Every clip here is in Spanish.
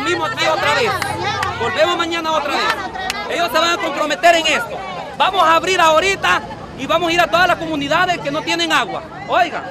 mismo aquí otra vez. Volvemos mañana otra vez. Ellos se van a comprometer en esto. Vamos a abrir ahorita y vamos a ir a todas las comunidades que no tienen agua. Oiga.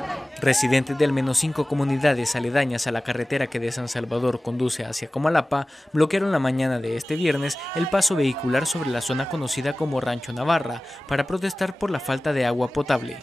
Residentes de al menos cinco comunidades aledañas a la carretera que de San Salvador conduce hacia Comalapa bloquearon la mañana de este viernes el paso vehicular sobre la zona conocida como Rancho Navarra para protestar por la falta de agua potable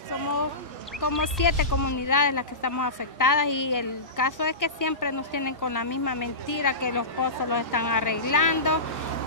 como siete comunidades las que estamos afectadas y el caso es que siempre nos tienen con la misma mentira, que los pozos los están arreglando,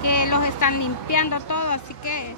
que los están limpiando todo, así que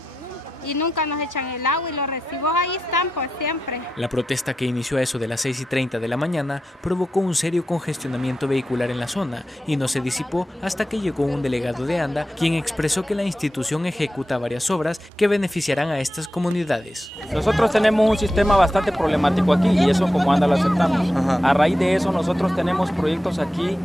y nunca nos echan el agua y los recibos ahí están pues siempre. La protesta que inició a eso de las 6 y 30 de la mañana provocó un serio congestionamiento vehicular en la zona y no se disipó hasta que llegó un delegado de ANDA quien expresó que la institución ejecuta varias obras que beneficiarán a estas comunidades. Nosotros tenemos un sistema bastante problemático aquí y eso como ANDA lo aceptamos. A raíz de eso nosotros tenemos proyectos aquí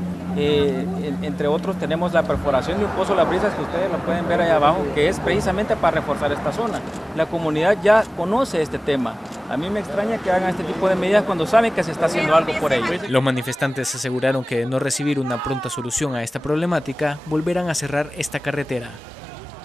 eh, entre otros tenemos la perforación de un pozo Las Brisas que ustedes lo pueden ver ahí abajo, que es precisamente para reforzar esta zona. La comunidad ya conoce este tema. A mí me extraña que hagan este tipo de medidas cuando saben que se está haciendo algo por ellos. Los manifestantes aseguraron que de no recibir una pronta solución a esta problemática, volverán a cerrar esta carretera.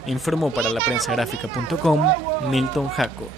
Informó para la prensa gráfica.com Milton Jaco.